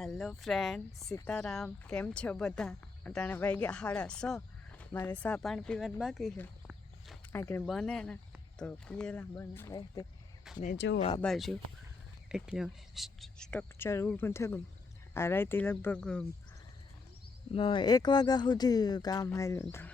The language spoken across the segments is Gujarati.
હેલો ફ્રેન્ડ, સીતારામ, કેમ છો બધા? અટાણે વાગ્યા સાડા સો. મારે સા પાણી પીવાનું બાકી છે? આગળ બને ને તો પીએલા બનાવે તે. ને જોવું આ બાજુ એટલે સ્ટ્રક્ચર ઊભું થયું આ રાતે લગભગ એક વાગ્યા સુધી કામ હાલ્યું હતું.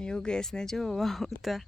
યોગેશને જો આવતા.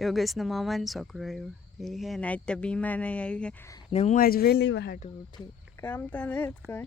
યોગેશનો મામાનો છોકરો આવ્યો. એ હે ને આજ તો બીમાર નહીં આવી છે ને હું આજ વહેલી વાટું ઉઠી. કામ તો જ કંઈ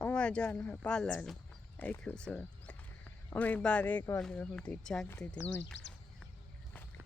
અમારે જવાનું હોય પાર્લર. આખ્યું છે. અમે બાર એક વાગ્યા સુધી જાગતી હતી હું.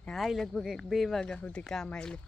હાઈ લગભગ એક બે વાગ્યા સુધી કામ આવેલું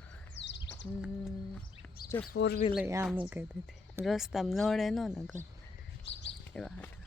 જો ફોર વ્હીલર આ મૂકી દીધી. રસ્તામાં નડે ન ને એવા હતા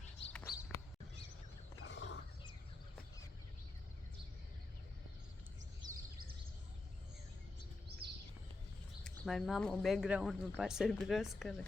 મારી મામો બેકગ્રાઉન્ડમાં પાછળ બ્રશ કરે.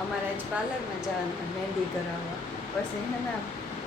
અમારા જ પાર્લરમાં જવાનું મહેંદી કરાવવા. પછી હે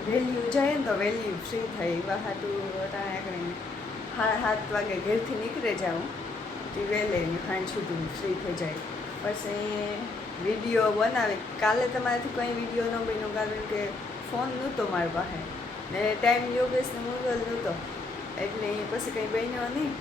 વહેલી જાય ને તો વહેલી ફ્રી થાય. એવા હાટું ત્યાં સાત વાગે ઘેરથી નીકળે જાઉં. તે વહેલે ને છૂટું ફ્રી થઈ જાય. પછી વીડિયો બનાવે. કાલે તમારાથી કંઈ વીડિયો ન બન્યો, કારણ કે ફોન નહોતો મારી પાસે. ને ટાઈમ યોગેશને મોબાઈલ નહોતો. એટલે પછી કંઈ બન્યો નહીં.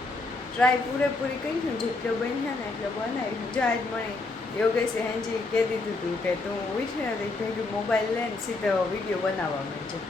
ટ્રાય પૂરેપૂરી કરી છું જેટલો બન્યા ને એટલો બનાવી જો આજ મને યોગેશે હેંજી કહી દીધું હતું કે તું ઉઠી નથી ભેગી મોબાઈલ લઈને સીધો વીડિયો બનાવવા માંડજો.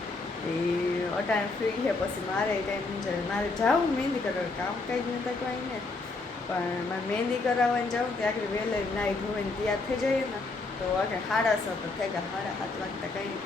એ અટાઈમ ફ્રી છે, પછી મારે કંઈ મારે જાવું મહેંદી કરવા કામ કંઈ જ નતા કંઈ ને પણ મારે મહેંદી કરાવવાની જાઉં ત્યાં આગળ વહેલે નાહી ધોઈને તૈયાર થઈ જઈએ ને, તો આગળ સાડા સો તો થઈ ગયા. સાડા સાત વાગતા કંઈ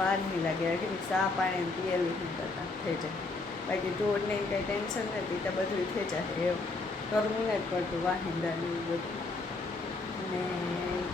વાર નહીં લાગે. આગળ ચા પાણી પીએલું કરતા થઈ જાય. બાકી ઢોરને કંઈ ટેન્શન નથી તો બધું થઈ જાય એવું કરવું નથી પડતું, વાહિંદાનું એવું બધું.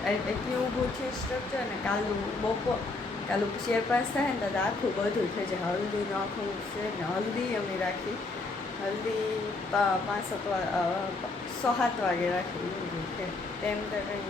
અને એટલી ઊભું થયું સ્ટ્રક્ચર ને કાલું બપોર કાલું શેર પાસ થાય ને તો આખું બધું થઈ જાય. હલ્દીનું આખું છે ને, હલ્દી અમે રાખી. હલ્દી પાંચ સો સાત વાગે રાખી તેમ તો કંઈ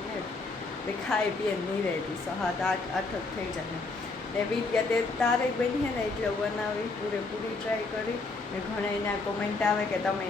નહીં ખાઈ પીએ નહીં રહેતી સો સાત આઠ આઠ થઈ જાય. ને વિદ્યા તે તારે બની ને એટલે બનાવી પૂરેપૂરી ટ્રાય કરી. ને ઘણા એના કોમેન્ટ આવે કે તમે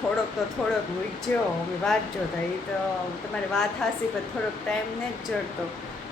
થોડોક તો થોડોક મૂકજો, અમે વાત જોતા એ તો તમારી વાત હાસી પણ થોડોક ટાઈમ ને જ જડતો.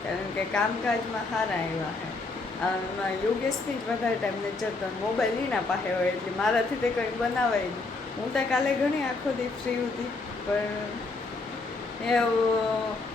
કારણ કે કામકાજમાં સારા એવા હે. આમાં યોગેશથી જ વધારે ટાઈમ ને જડતો મોબાઈલ એના પાસે હોય એટલે મારાથી તે કંઈ બનાવાય નહીં. હું તો કાલે ઘણી આખો દી ફ્રી હતી, પણ એવું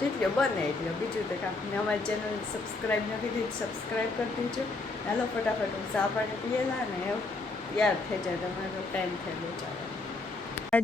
જેટલો બને, એટલો બીજું તો કાંઈ અમારી ચેનલ સબસ્ક્રાઈબ નથી કરી સબસ્ક્રાઈબ કરી દેજો. હાલો, ફટાફટ હું ચા પાણી પીએલા ને તૈયાર થઈ જાય, તમારો ટાઈમ થયેલો ચાલો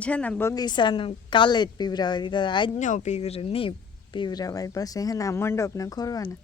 છે ને બગીચાનું કાલે જ પીવરાવા દીધા આજનો પીવર નહીં પીવરાવાય. પછી હે ને આ મંડપને ખોરવાના.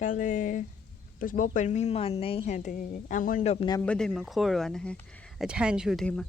કાલે પછી બપોર મહેમાન નહીં હે તે આ મંડપને આ બધેમાં ખોરવાના હે, આજ સાંજ સુધીમાં.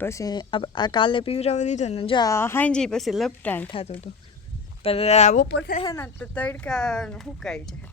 પછી આ આ કાલે પીવરાવી દીધો ને, જો આ હાંજી પછી લપટાણ થતું હતું. પણ આ બપોર થાય ને, તો તડકા સુકાઈ જાય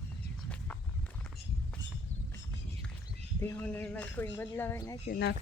ભીહોને કોઈ બદલાવાય નાખ્યું નાખ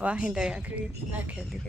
વાહિંદા આખરી નાખે હતી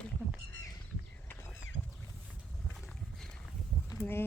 ને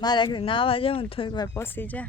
મારે આખરી નાવા જાઉં ને થોડીક વાર પોસી જા.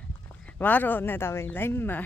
વારો ને તાવે લાઈનમાં.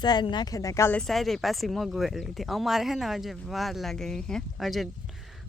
સાર નાખે કાલે સાયરી પાછી મગવેલી હતી અમારે હે ને, હજે વાર લાગે હે. હજે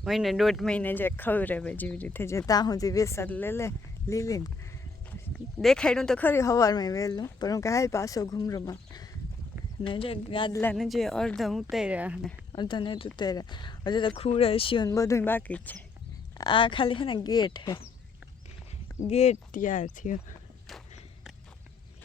મહિને, દોઢ મહિને જે ખવડાવે જેવી રીતે. જે ત્યાં સુધી વેસર લે લે લીલી દેખાડ્યું તો ખરી સવારમાં વહેલું પણ હું કે હાલ પાછો ઘૂમરોમાં ને જે ગાદલાને જે અડધા ઉતાર્યા ને, અડધા ને ઉતાર્યા. હજુ તો ખૂડે ને બધું બાકી જ છે. આ ખાલી છે ને ગેટ છે ગેટ તૈયાર થયો.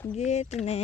ગેટ ને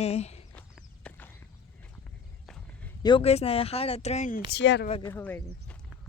યોગેશને સાડા ત્રણ, ચાર વાગે હવાઈ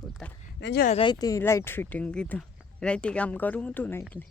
ઉતા. ને જો રાઈતી લાઇટ ફિટિંગ કીધું. રાતે કામ કરવું હતું ને એટલે.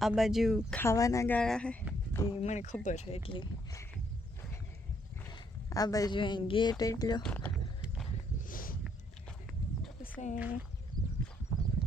આ બાજુ ખાવાના ગાળા છે એ મને ખબર છે એટલે. આ બાજુ અહીં ગેટ એટલો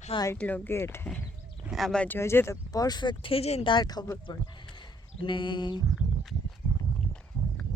હા, એટલો ગેટ છે આ બાજુ હજે તો પરફેક્ટ થઈ જાય ને તાર ખબર પડે. ને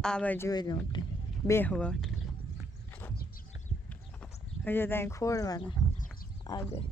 આ બાજુ એ નહોતી બે હવા. હજી ત્યાં ખોળવાના આગળ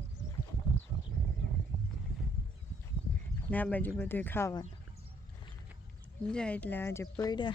ને આ બાજુ બધું ખાવાનું જાય એટલે આજે પડ્યા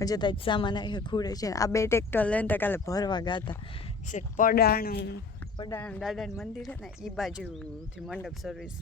હજુ તો સામાન આવી ખૂડે છે આ બે ટ્રેક્ટર લઈને તો કાલે ભરવા ગાતા છે પડાણું પડાણું દાદાનું મંદિર છે ને એ બાજુથી મંડપ સર્વિસ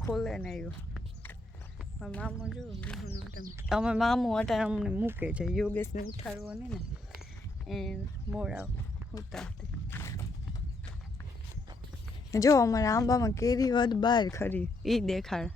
ખોલે ને એવું મામો જો તમે મામું અટાણે અમને મૂકે છે યોગેશને ઉઠાડવો ને ને એ મોડા ઉતારતી. જો, અમારા આંબામાં કેરી વધ બહાર ખરી. એ દેખાડ.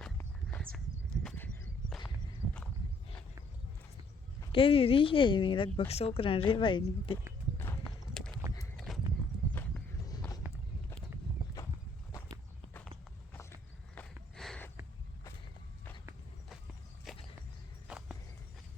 કેરી રીહે નહીં લગભગ છોકરાને રેવાય નહીં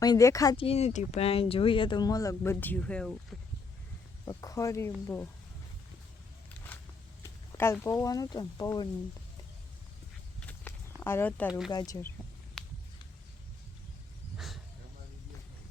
અહીં દેખાતી નથી, પણ અહીં જોઈએ તો મલક બધ્યું છે એવું. ખરી બહુ કાલ પૌવાનું હતું ને, પૌવાનું આ રતારું ગાજર.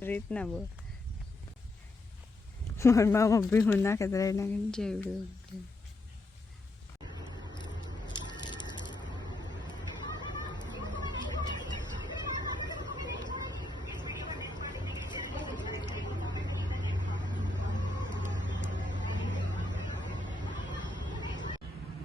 રીતના બહુ મારા મામા ભીહું નાખે તો રહી નાખે જેવું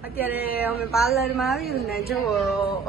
અત્યારે અમે પાર્લરમાં આવ્યું ને જો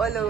ઓલું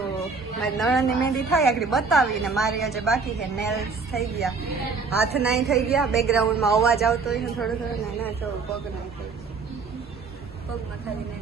મારી નણંદની મહેંદી થાય, આગળ બતાવીને મારી આજે બાકી છે નેલ્સ થઈ ગયા. હાથ નાઈ થઈ ગયા બેકગ્રાઉન્ડમાં અવાજ આવતો હોય ને થોડો થોડો, ના જો, પગ નાઈ થઈ. પગમાં ખાલી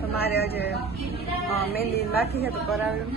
તો મારે આજે મહેંદી બાકી છે તો કરાવ્યું.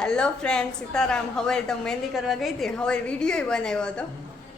હેલો ફ્રેન્ડ સીતારામ હવે તો મહેંદી કરવા ગઈ હતી હવે વીડિયો બનાવ્યો હતો.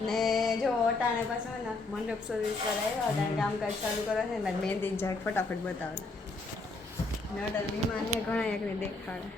ને જો અટાણે પાછો ને મંડપ સર્વિસ કરાયો. અટાણે કામકાજ ચાલુ કરે છે ને મહેંદી જાય ફટાફટ બતાવે ને વિમાન વિમાનને ઘણા એકને દેખાડે.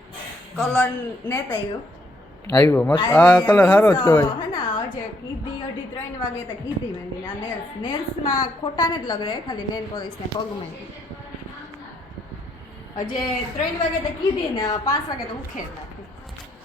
કલર ને આવ્યો. આવ્યો મસ્ત. આ કલર સારો જ કહેવાય. હે ને આજે કીધી અઢી ત્રણ વાગે તો કીધી મહેંદી આ નેલ્સ નેલ્સમાં ખોટા ને જ લગડે ખાલી નેલ પોલિશ ને પગમાં હજે ત્રણ વાગે તો કીધી ને પાંચ વાગે તો ઉખેર નાખી.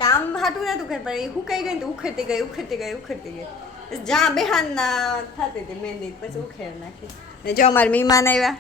કામ હાટું નતું કરે પણ એ ઉકાઈ ગઈ ને તો ઉખેરતી ગઈ ઉખેરતી ગઈ ઉખેરતી ગઈ. જ્યાં બેહાન ના થતી હતી મહેંદી પછી ઉખેર નાખી. ને જો અમારા મહેમાન આવ્યા.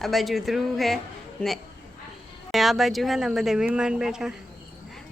આ બાજુ ધ્રુવ હે ને આ બાજુ હે ને બધા મહેમાન બેઠા.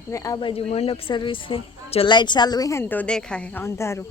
ને આ બાજુ મંડપ સર્વિસ છે જો લાઈટ ચાલુ હોય ને તો દેખાય અંધારું.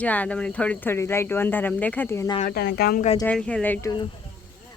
જો આ તમને થોડી થોડી લાઇટો અંધારામાં દેખાતી હોય ના અટાણે કામકાજ આવી છે લાઈટોનું.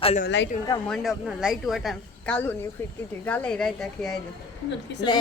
હલો લાઇટોનું કામ મંડપનું લાઇટો અટાણે કાલુની ફીટ કીધી. કાલે રાત આખી આવી ને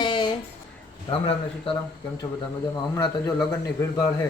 રામ રામ ને સીતારામ કેમ છો બધા મજામાં? હમણાં તો જો લગ્નની ભીડભાડ છે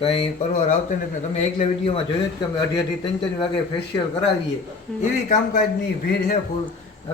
કંઈ પરવાર આવતી નથી તમે એકલે વિડીયોમાં જોયું જ કે અમે અઢી અઢી ત્રણ ત્રણ વાગે ફેશિયલ કરાવીએ. એવી કામકાજની ભીડ છે ફૂલ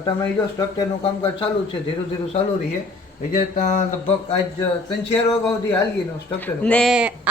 તમે જો સ્ટ્રક્ચરનું કામકાજ ચાલુ છે ધીરે ધીરે ચાલુ રહીએ બીજે ત્યાં લગભગ આજ ત્રણ ચાર વાગ્યા સુધી હાલીએ નું સ્ટ્રક્ચર ને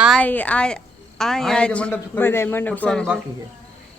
આય આય આય આજ મંડપ બધાય મંડપ બાકી છે.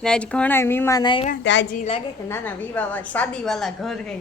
ને આજ ઘણા મહેમાન આવ્યા તે આજે લાગે કે નાના વિવાહ શાદી વાળા ઘર હે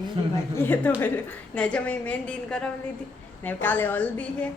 કહીએ તો ને આજે અમે મહેંદી કરાવી લીધી. ને કાલે હલ્દી છે.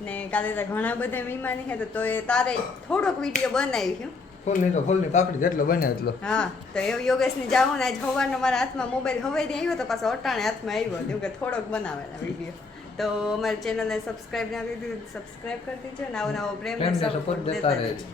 ને કાલે તો ઘણા બધા મહેમાન છે તો તો એ તારે થોડોક વીડિયો બનાવી છે. ફૂલની તો ફૂલની પાપડી જેટલો બને એટલો. હા તો એવું યોગેશને જાવું ને આજ સવારનો મારા હાથમાં મોબાઈલ હવે આવ્યો તો પાછો અટાણે હાથમાં આવ્યો કેમ કે થોડોક બનાવેલા વીડિયો તો અમારી ચેનલને સબસ્ક્રાઇબ ના કરી દીધું સબસ્ક્રાઇબ કરી દીજો ને આવો નવો પ્રેમ સપોર્ટ દેતા રહેજો. રહેજો.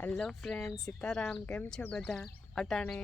હેલો ફ્રેન્ડ સીતારામ કેમ છો બધા? અટાણે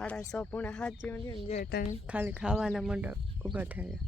સાડા સો પૂણા હાથ જેવું ને જે ટાઈમ ખાલી ખાવાના મંડપ ઊભા થયા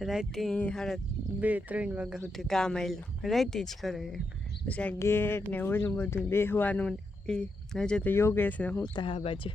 રાતે સાડા બે ત્રણ વાગ્યા સુધી કામ આવેલું રાતે જ કરે પછી આ ગેટ ને ઓલું બધું બેહવાનું એ હજુ તો યોગેશ ને હું આ બાજુ.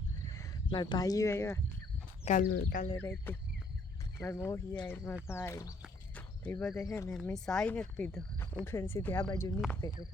મારા ભાઈઓ આવ્યા કાલુ, કાલે રાતે મારા મોહી આવી મારા ભાઈ. એ બધા છે ને, મેં સાઈ નથી પીધો. ઉઠીને સીધી આ બાજુ નીકળી.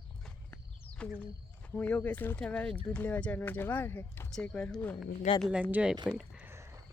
હું યોગેશને ઉઠાવ્યા દૂધ લેવા જવાનો જે વાર છે જે એકવાર હું ગાદલાને જોઈ પડી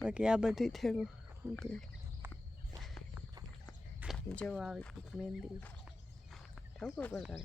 બાકી આ બધી થયું એટલે જો આવી મહેંદી. ઠોકો કલર